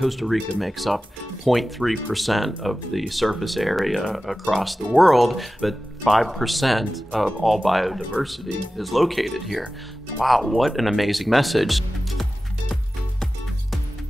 Costa Rica makes up 0.3% of the surface area across the world, but 5% of all biodiversity is located here. Wow, what an amazing message.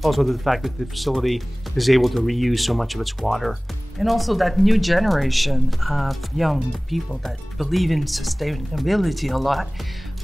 Also, the fact that the facility is able to reuse so much of its water. And also that new generation of young people that believe in sustainability a lot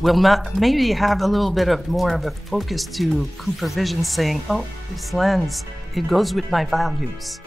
will maybe have a little bit of more of a focus to CooperVision saying, oh, this lens, it goes with my values.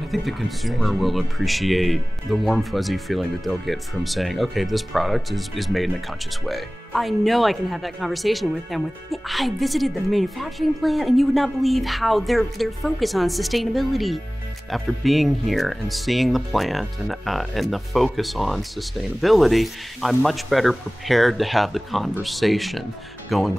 I think the consumer will appreciate the warm, fuzzy feeling that they'll get from saying, okay, this product is, is made in a conscious way. I know I can have that conversation with them with, I visited the manufacturing plant and you would not believe how their, their focus on sustainability. After being here and seeing the plant and, uh, and the focus on sustainability, I'm much better prepared to have the conversation going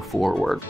forward.